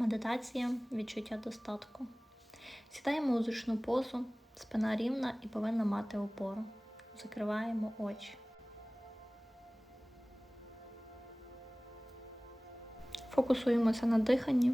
Медитація відчуття достатку. Сідаємо у зручну позу, спина рівна і повинна мати опору. Закриваємо очі. Фокусуємося на диханні,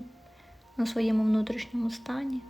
на своєму внутрішньому стані.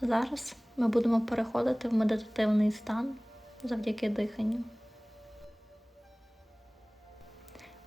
Зараз ми будемо переходити в медитативний стан завдяки диханню.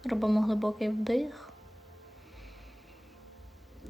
Робимо глибокий вдих,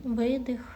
видих,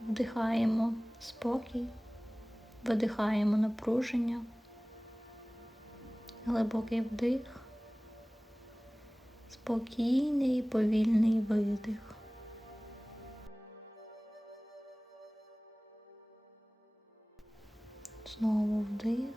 вдихаємо спокій, видихаємо напруження, глибокий вдих, спокійний повільний видих. Знову вдих.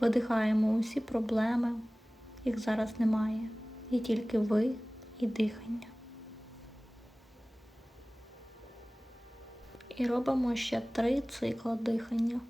Видихаємо усі проблеми, їх зараз немає. Є тільки ви і дихання. І робимо ще три цикла дихання.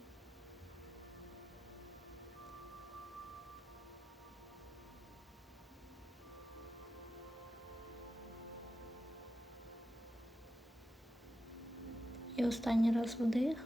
І останній раз вдих,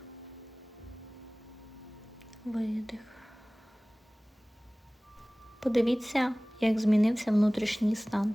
видих. Подивіться, як змінився внутрішній стан.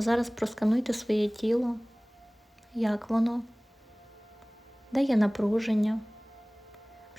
Зараз проскануйте своє тіло, як воно, де є напруження.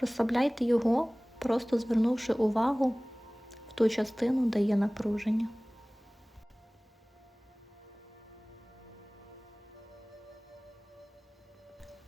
Розслабляйте його, просто звернувши увагу в ту частину, де є напруження.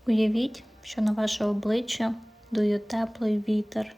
Уявіть, що на ваше обличчя дує теплий вітер.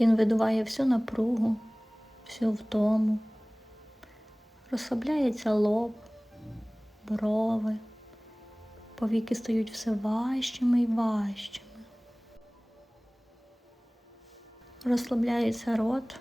Він видуває всю напругу, всю втому. Розслабляється лоб, брови, повіки стають все важчими і важчими. Розслабляється рот,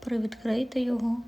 привідкрийте його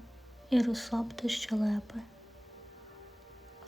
і розслабте щелепи.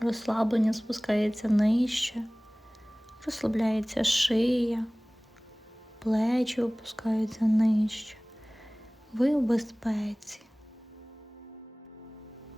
Розслаблення спускається нижче, розслабляється шия плечі опускаються нижче. Ви у безпеці.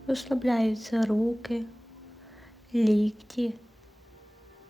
Розслабляються руки, лікті,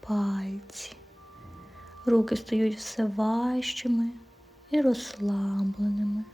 пальці. Руки стають все важчими і розслабленими.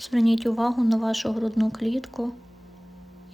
Зверніть увагу на вашу грудну клітку,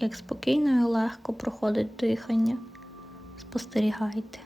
як спокійно і легко проходить дихання. Спостерігайте.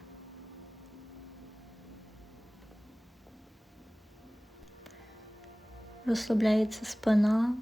Розслабляється спина,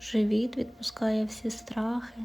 живіт відпускає всі страхи,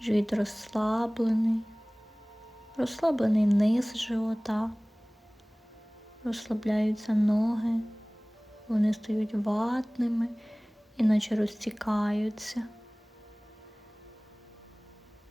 живіт розслаблений, розслаблений низ живота, розслабляються ноги, вони стають ватними, іначе розтікаються.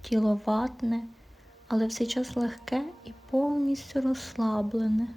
Тіло ватне, але в цей час легке і повністю розслаблене.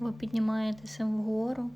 Ви піднімаєтеся вгору.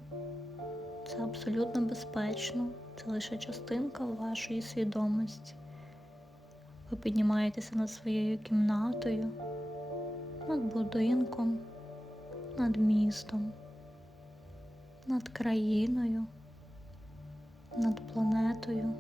Це абсолютно безпечно. Це лише частинка вашої свідомості. Ви піднімаєтеся над своєю кімнатою, над будинком, над містом, над країною, над планетою.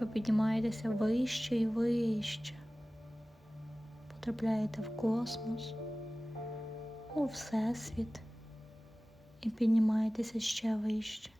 Ви піднімаєтеся вище і вище, потрапляєте в космос у Всесвіт і піднімаєтеся ще вище.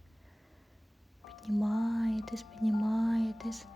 Піднімаєтесь, піднімаєтесь,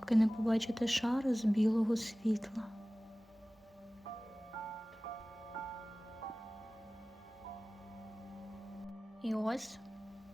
поки не побачите шар з білого світла. І ось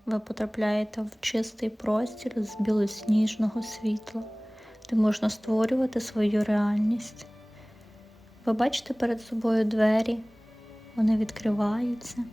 ви потрапляєте в чистий простір з білосніжного світла, де можна створювати свою реальність. Ви бачите перед собою двері. Вони відкриваються,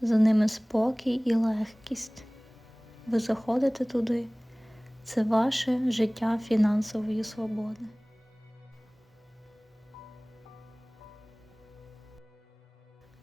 за ними спокій і легкість. Ви заходите туди, це ваше життя фінансової свободи.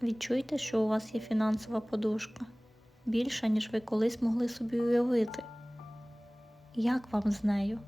Відчуйте, що у вас є фінансова подушка більша, ніж ви колись могли собі уявити. Як вам з нею?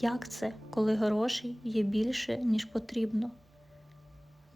Як це, коли грошей є більше, ніж потрібно?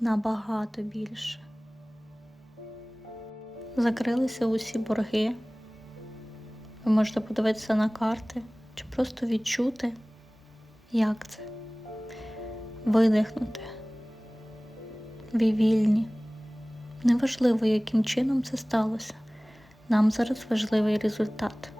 Набагато більше. Закрилися усі борги. Ви можете подивитися на карти чи просто відчути, як це. Видихнути. Ви вільні. Неважливо, яким чином це сталося. Нам зараз важливий результат.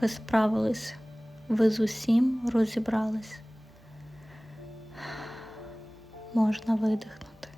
Ви справились, ви з усім розібрались. Можна видихнути.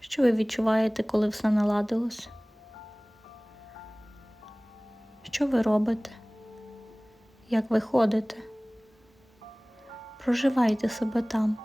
Що ви відчуваєте, коли все наладилось? Що ви робите? Як ви ходите? Проживайте себе там.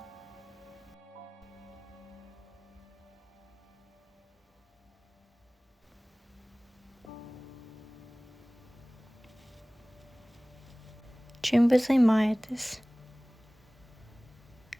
Чим ви займаєтесь?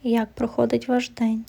Як проходить ваш день?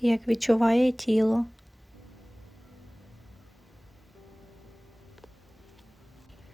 Як відчуває тіло?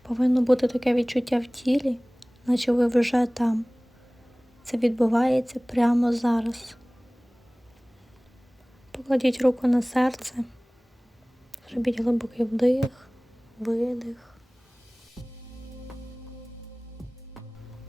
Повинно бути таке відчуття в тілі, наче ви вже там. Це відбувається прямо зараз. Покладіть руку на серце, зробіть глибокий вдих, видих.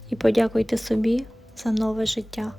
І подякуйте собі за нове життя.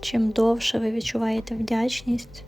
Чим довше ви відчуваєте вдячність,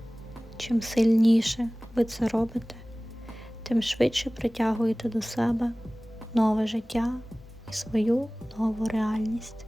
чим сильніше ви це робите, тим швидше притягуєте до себе нове життя і свою нову реальність.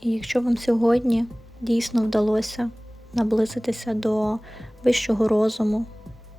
І якщо вам сьогодні дійсно вдалося наблизитися до вищого розуму,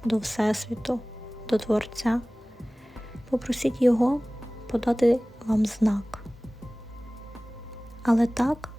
до Всесвіту, до Творця, попросіть його подати вам знак. Але так,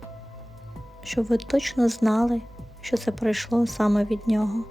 щоб ви точно знали, що це прийшло саме від нього.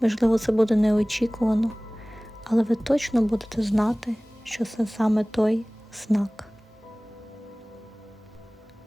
Можливо, це буде неочікувано, але ви точно будете знати, що це саме той знак.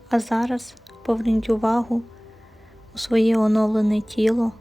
А зараз поверніть увагу у своє оновлене тіло,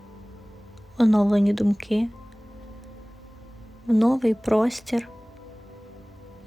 оновлені думки, в новий простір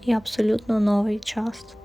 і абсолютно новий час.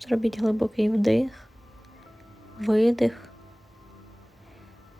Зробіть глибокий вдих, видих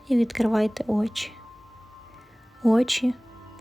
і відкривайте очі, очі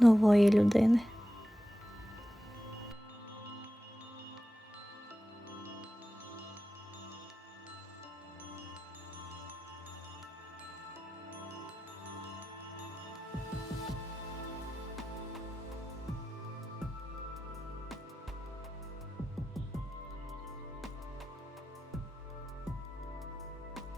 нової людини.